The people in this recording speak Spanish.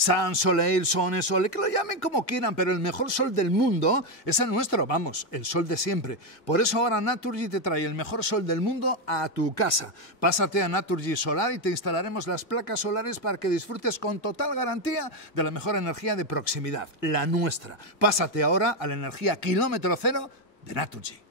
Sun Soleil, Sone Sole, que lo llamen como quieran, pero el mejor sol del mundo es el nuestro, vamos, el sol de siempre. Por eso ahora Naturgy te trae el mejor sol del mundo a tu casa. Pásate a Naturgy Solar y te instalaremos las placas solares para que disfrutes con total garantía de la mejor energía de proximidad, la nuestra. Pásate ahora a la energía kilómetro cero de Naturgy.